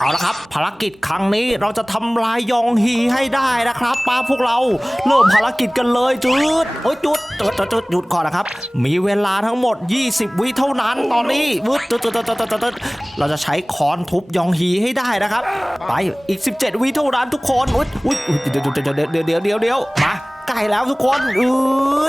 เอาละครับ ภารกิจครั้งนี้เราจะทำลายยองฮีให้ได้นะครับป้าพวกเราเริ่มภารกิจกันเลยจุดโอ้ยจุดจุดจุดจุดหยุดก่อนนะครับ มีเวลาทั้งหมด 20 วิเท่านั้นตอนนี้วุดจุดจุดจุดจุดจุดเราจะใช้ค้อนทุบยองฮีให้ได้นะครับ ไปอีก 17 วิเท่านั้นทุกคนอุ้ยอุ้ยเดี๋ยวเดี๋ยวเดี๋ยวเดี๋ยวเดี๋ยวเดี๋ยวมาใกล้แล้วทุกคนอื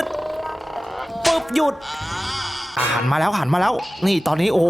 ดปึ๊บหยุดหันมาแล้วหันมาแล้ว นี่ตอนนี้โอ้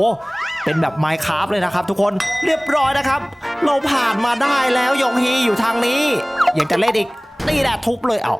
เป็นแบบไมค์ค a f t เลยนะครับทุกคนเรียบร้อยนะครับ เราผ่านมาได้แล้วยองฮีอยู่ทางนี้ยากจะเล่นอีกนี่แหละทุบเลยเอา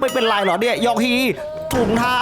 ไม่เป็นไรหรอเนี่ยยองฮีถุงเท้า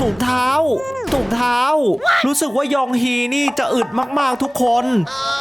ถุงเท้าถุงเท้า รู้สึกว่ายองฮีนี่จะอึดมากๆทุกคน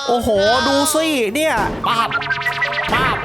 โอ้โห ดูสิเนี่ยปับปับ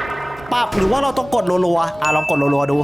ปับหรือว่าเราต้องกดรัวๆอะลองกดรัวๆดู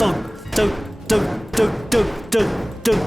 ตึกจึกจึกจึกจึกจึกจึก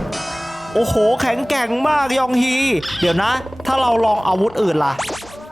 โอ้โห แข็งแกร่งมากยองฮี เดี๋ยวนะ ถ้าเราลองอาวุธอื่นล่ะ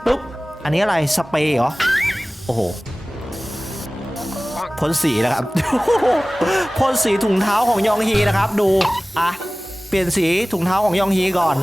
ปุ๊บ อันนี้อะไร สเปรย์เหรอ โอ้โหพ่นสีนะครับพ่นสีถุงเท้าของยองฮีนะครับดู อะ เปลี่ยนสีถุงเท้าของยองฮีก่อน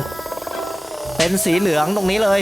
เป็นสีเหลืองตรงนี้เลย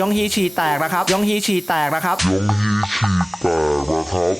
ยองฮีฉี่แตกนะครับ ยองฮีฉี่แตกนะครับ ยองฮีฉีแตกนะครับ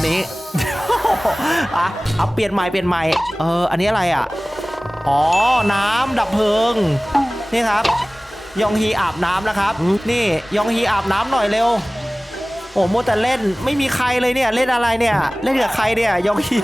นนี้ อะเอาเปลี่ยนใหม่เปลี่ยนใหม่ เออ อันนี้อะไรอะ อ๋อ น้ำดับเพลิง นี่ครับ ยองฮีอาบน้ำนะครับ นี่ยองฮีอาบน้ำหน่อยเร็ว โอ้โมวแต่เล่นไม่มีใครเลยเนี่ย เล่นอะไรเนี่ย เล่นกับใครเนี่ยยองฮี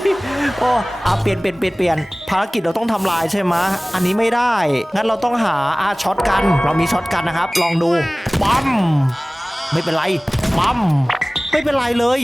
โอ้เอาเปลี่ยนเปลี่ยนเปลี่ยนเปลี่ยนภารกิจเราต้องทำลายใช่ไหมะอันนี้ไม่ได้ งั้นเราต้องหาอาช็อตกัน เรามีช็อตกันนะครับ ลองดูปั๊มไม่เป็นไรปั๊มไม่เป็นไรเลย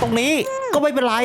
ตรงนี้ก็ไม่เป็นไร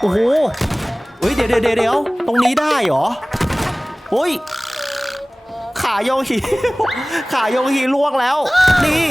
โอ้โหเฮ้ยเดี๋ยวเดี๋ยวเดี๋ยวตรงนี้ได้เหรอโอ้ยขาโยงฮีขาโยงฮีล่วงแล้ว นี่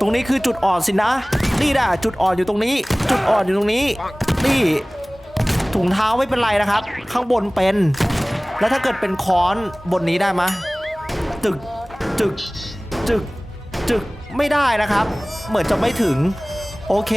ตรงนี้คือจุดอ่อนสินะ นี่นะจุดอ่อนอยู่ตรงนี้ จุดอ่อนอยู่ตรงนี้ นี่ ถุงเท้าไม่เป็นไรนะครับ ข้างบนเป็น แล้วถ้าเกิดเป็นค้อนบนนี้ได้ไหมะจึกจึกจึกจึกไม่ได้นะครับ เหมือนจะไม่ถึง โอเค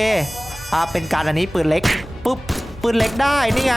อ่าเป็นการอันนี้ปืนเล็กปุ๊บปืนเล็กได้นี่ไง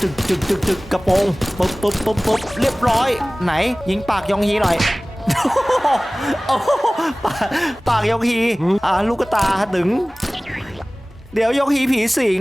จึกจึกจึกจึกกระโปรงปุ๊บปุ๊บปุ๊บปุ๊บเรียบร้อย ไหน ยิงปากยองฮีหน่อยโอ้โหปากปากยองฮีอ่าลูกตาถึง เดี๋ยวยองฮีผีสิง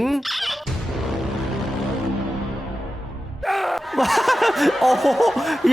โอ้โห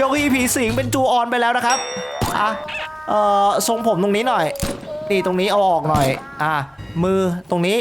ยกอีผีสิงเป็นจูออนไปแล้วนะครับอะเอ่อทรงผมตรงนี้หน่อยนี่ตรงนี้เอาออกหน่อย อะ มือตรงนี้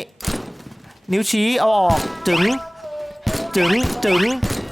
นิ้วชี้เอาออกจึงจึงจึง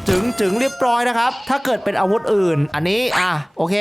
จึงจึงเรียบร้อยนะครับ ถ้าเกิดเป็นอาวุธอื่น อันนี้อะโอเค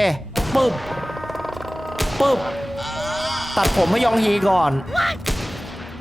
ปึ๊บปึ๊บตัดผมให้ยองฮีก่อน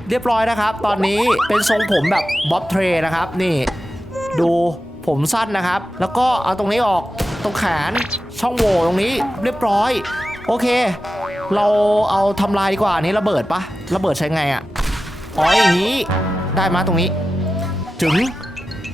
เรียบร้อยนะครับ ตอนนี้เป็นทรงผมแบบบ๊อบเทรนะครับนี่ดูผมสั้นนะครับ แล้วก็เอาตรงนี้ออกตรงแขนช่องโหว่ตรงนี้เรียบร้อย โอเค เราเอาทำลายดีกว่านี้ระเบิดปะระเบิดใช้ไงอะ่ะอ๋ออย่างนี้ได้มาตรงนี้จึง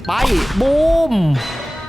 ไปบูม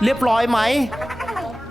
เรียบร้อยไหม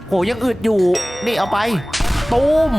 โหยังอึดอยู่นี่เอาไปตูม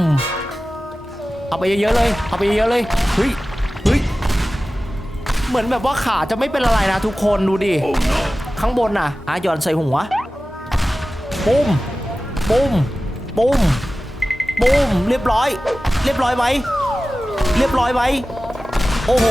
เอาไปเยอะๆเลยเอาไปเยอะๆเลยเฮ้ยเฮ้ยเหมือนแบบว่าขาจะไม่เป็นอะไรนะทุกคนดูดิข้างบนน่ะอาหย่อนใส่หัวปุ้มปุ้มปุ้ม ปุ้มเรียบร้อย เรียบร้อยไหมเรียบร้อยไหมโอ้โห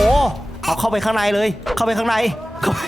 เอาเข้าไปข้างในเลย เข้าไปข้างในเข้าไป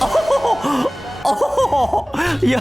โอ้โหโอ้โหโย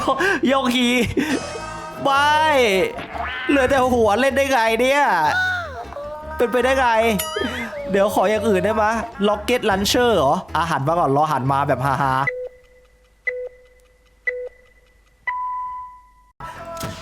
โยกฮีบายเหลือแต่หัวเล่นได้ไงเนี่ยเป็นไปได้ไง เดี๋ยวขออย่างอื่นได้ไหมล็อกเก็ตลันเชอร์เหรออาหารมาก่อนรอหันมาแบบฮาฮา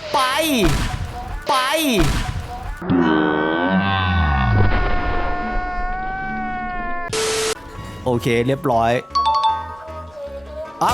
ๆไป ไป โอเคเรียบร้อยอะ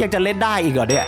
ยังจะเล่นได้อีกเหรอเนี่ย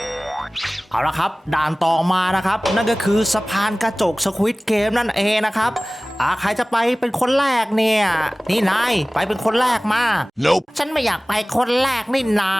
เอาละครับ ด่านต่อมานะครับ นั่นก็คือสะพานกระจกสควิตเกมนั่นเองนะครับอะใครจะไปเป็นคนแรกเนี่ย นี่นายไปเป็นคนแรกมา Nope. ฉันไม่อยากไปคนแรกนี่นา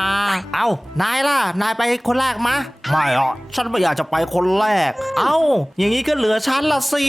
เอ้านายล่ะ นายไปคนแรกมาไม่อะฉันไม่อยากจะไปคนแรก เอ้า อย่างนี้ก็เหลือฉันละสิ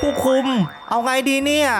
ผู้คุม เอาไงดีเนี่ย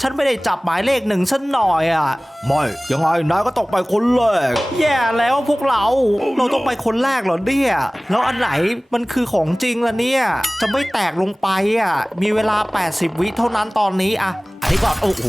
ฉันไม่ได้จับหมายเลขหนึ่งสักหน่อยอะ ไม่ยังไงนายก็ต้องไปคนแรก แย่แล้วพวกเรา เราต้องไปคนแรกเหรอเนี่ย แล้วอันไหนมันคือของจริงล่ะเนี่ย จะไม่แตกลงไปอะ มีเวลา 80 วิเท่านั้นตอนนี้อะอันนี้ก่อนโอ้โห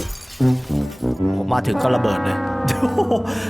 ผมมาถึงก็ระเบิดเลย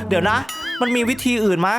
เดี๋ยวนะ มันมีวิธีอื่นมะ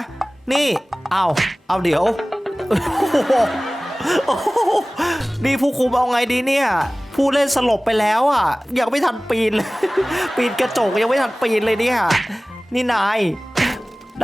นี่ เอาเอาเดี๋ยวโอ้โหนี่ผู้คุมเอาไงดีเนี่ย ผู้เล่นสลบไปแล้วอะ ยังไม่ทันปีนเลย ปีนกระจกยังไม่ทันปีนเลยเนี่ย นี่นาย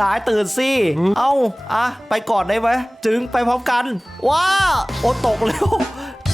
นายตื่นสิ เอ้าอะไปก่อนได้ไหม จึงไปพร้อมกัน ว้า โอ้ตกเร็ว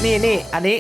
นี่นี่อันนี้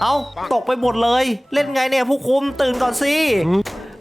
เอาตกไปหมดเลย เล่นไงเนี่ยผู้คุมตื่นก่อนสิ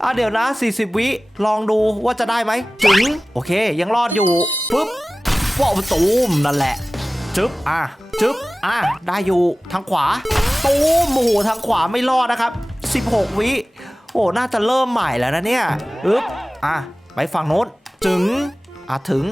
อะเดี๋ยวนะ 40 วิลองดูว่าจะได้ไหมจึงโอเค ยังรอดอยู่ปุ๊บว้าวตูมนั่นแหละจึ๊บอะจึ๊บอะได้อยู่ทางขวาตูมโอ้โหทางขวาไม่รอดนะครับ 16 วิโอ้น่าจะเริ่มใหม่แล้วนะเนี่ยอึ๊บอะไปฝั่งโน้นจึงอะถึง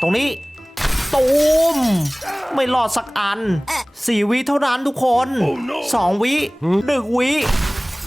ตรงนี้ ตูม ไม่รอดสักอันสี่วิเท่านั้นทุกคนสองวิหนึ่งวิ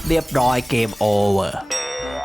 เรียบร้อยเกมโอเวอร์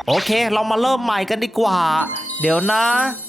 โอเค เรามาเริ่มใหม่กันดีกว่า เดี๋ยวนะ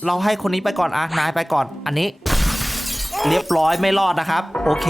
เราให้คนนี้ไปก่อนอะนายไปก่อนอันนี้ เรียบร้อยไม่รอดนะครับ โอเค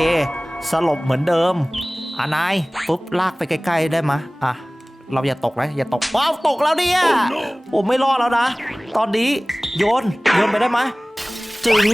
สลบเหมือนเดิมอะนายปุ๊บลากไปใกล้ๆได้ไหมอะเราอย่าตกนะอย่าตกว้าวตกแล้วเนี่ยโอไม่รอดแล้วนะ ตอนนี้โยนโยนไปได้ไหมจึง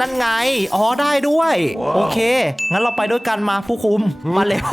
นั่นไง อ๋อได้ด้วย โอเค งั้นเราไปด้วยกันมาผู้คุม มาเร็ว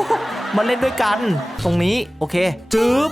มาเล่นด้วยกัน ตรงนี้ โอเค จึ๊บ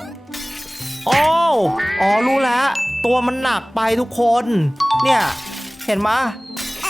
โอ้วอ๋อ รู้แล้ว ตัวมันหนักไปทุกคน เนี่ย เห็นไหมย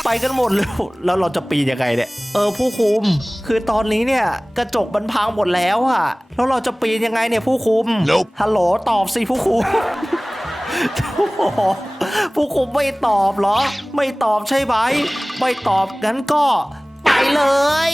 ไปกันหมดเลยแล้วเราจะปีนยังไงเนี่ย เออผู้คุม คือตอนนี้เนี่ยกระจกมันพังหมดแล้วอะแล้วเราจะปีนยังไงเนี่ยผู้คุม Nope ฮัลโหลตอบสิผู้คุมโอ้โห ผู้คุมไม่ตอบเหรอ ไม่ตอบใช่ไหมไม่ตอบงั้นก็ไปเลย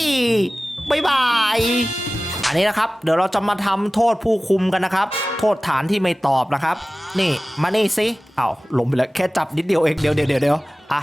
บายบาย อันนี้นะครับ เดี๋ยวเราจะมาทำโทษผู้คุมกันนะครับ โทษฐานที่ไม่ตอบนะครับ นี่มานี่สิเอา้าลงไปแล้วแค่จับนิดเดียวเองเดี๋ยวเดี๋ยวเดี๋ยวเดี๋ยวอะ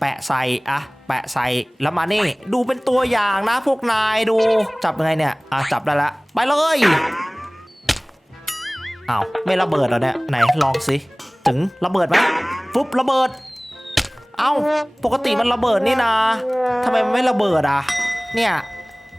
แปะใส่อะแปะใส่แล้วมานี่ดูเป็นตัวอย่างนะพวกนายดูจับยังไงเนี่ยอะจับได้ละไปเลยอ้าวไม่ระเบิดแล้วเนี่ยไหนลองสิถึงระเบิดไหม ฟุบระเบิด เอ้า ปกติมันระเบิดนี่นาทำไมมันไม่ระเบิดอะ เนี่ย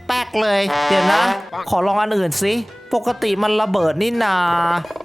แป๊กเลย เดี๋ยวนะ ขอลองอันอื่นสิ ปกติมันระเบิดนี่นา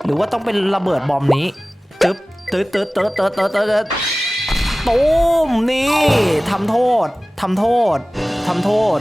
หรือว่าต้องเป็นระเบิดบอมนี้จึ๊บตึ๊ดตึ๊ดตึ๊ดตึ๊ดตึ๊ดตึ๊ดตึ๊ดตูมนี่ทำโทษทำโทษทำโทษ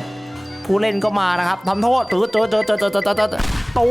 ผู้เล่นก็มานะครับทำโทษตืดตืดตืดตืดตืดตืดตืดตู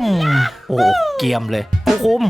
มโอ้เกียมเลยผู้คุม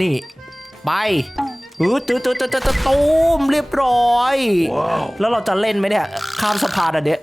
นี่ ไป อือตืดตืดตืดตืดตูมเรียบร้อย แล้วเราจะเล่นไหมเนี่ย ข้ามสะพานอะเดี๋ยว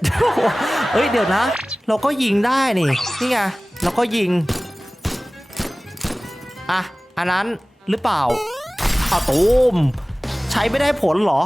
เอ้ย เดี๋ยวนะ เราก็ยิงได้นี่ นี่ไง เราก็ยิง อะ อันนั้นหรือเปล่าเอาตูม ใช้ไม่ได้ผลเหรอ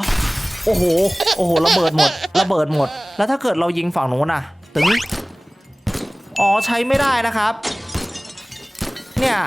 โอ้โห โอ้โห ระเบิดหมด ระเบิดหมด แล้วถ้าเกิดเรายิงฝั่งนู้นน่ะ ตึง อ๋อ ใช้ไม่ได้นะครับ เนี่ย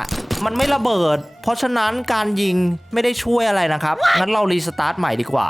มันไม่ระเบิด เพราะฉะนั้นการยิงไม่ได้ช่วยอะไรนะครับ งั้นเรารีสตาร์ทใหม่ดีกว่า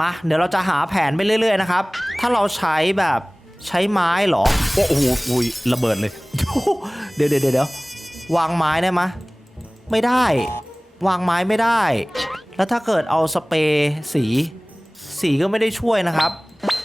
มา เดี๋ยวเราจะหาแผนไปเรื่อย ๆ นะครับ ถ้าเราใช้แบบใช้ไม้เหรอ โอ้โหอุ้ยระเบิดเลย เดี๋ยวเดี๋ยวเดี๋ยววางไม้ได้ไหมะไม่ได้ วางไม้ไม่ได้ แล้วถ้าเกิดเอาสเปรย์สี สีก็ไม่ได้ช่วยนะครับ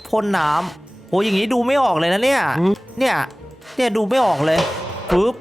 พ่นน้ำโหอย่างนี้ดูไม่ออกเลยนะเนี่ย เนี่ย เนี่ยดูไม่ออกเลย ปึ๊บ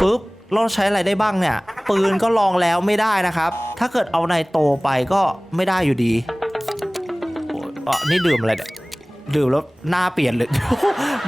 ปึ๊บ เราใช้อะไรได้บ้างเนี่ย ปืนก็ลองแล้วไม่ได้นะครับ ถ้าเกิดเอาในโตไปก็ไม่ได้อยู่ดีโอ้ยอะนี่ดื่มอะไรเนี่ยดื่มแล้วหน้าเปลี่ยนเลย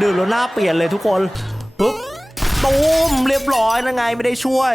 ดื่มแล้วหน้าเปลี่ยนเลยทุกคนปึ๊บตูมเรียบร้อยนะไงไม่ได้ช่วย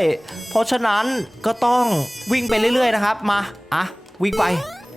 เพราะฉะนั้นก็ต้องวิ่งไปเรื่อยๆนะครับ มาอะวิ่งไป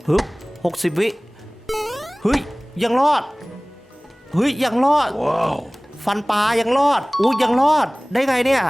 ฮึบหกสิบวิเฮ้ยยังรอดเฮ้ยยังรอดฟันปลายังรอดอู้ยังรอดได้ไงเนี่ย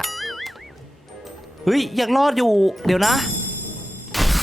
เฮ้ยยังรอดอยู่ เดี๋ยวนะ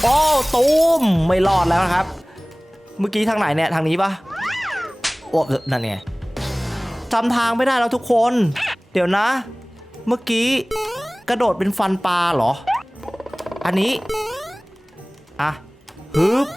โอ้ตูมไม่รอดแล้วนะครับ เมื่อกี้ทางไหนเนี่ยทางนี้ปะโอ้นั่นไงจำทางไม่ได้แล้วทุกคน เดี๋ยวนะ เมื่อกี้กระโดดเป็นฟันปลาเหรอ อันนี้อะฮึบ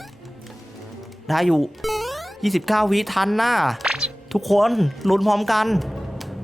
ได้อยู่ 29 วิทันหน้า ทุกคนลุ้นพร้อมกัน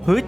ฮึด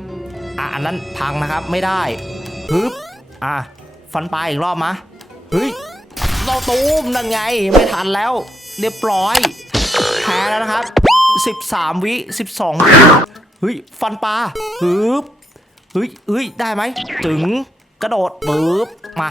อะอันนั้นพังนะครับไม่ได้ฮึบอะ ฟันปลายอีกรอบมะเฮ้ยเราตูมนั่นไงไม่ทันแล้ว เรียบร้อยแพ้แล้วนะครับ 13 วิ 12วิเฮ้ยฟันปลาฮึบเฮ้ยเฮ้ยได้ไหมถึงกระโดดปึ๊บมา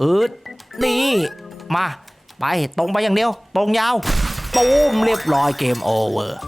อืดนี่มา ไปตรงไปอย่างเดียว ตรงยาวตูมเรียบร้อยเกมโอเวอร์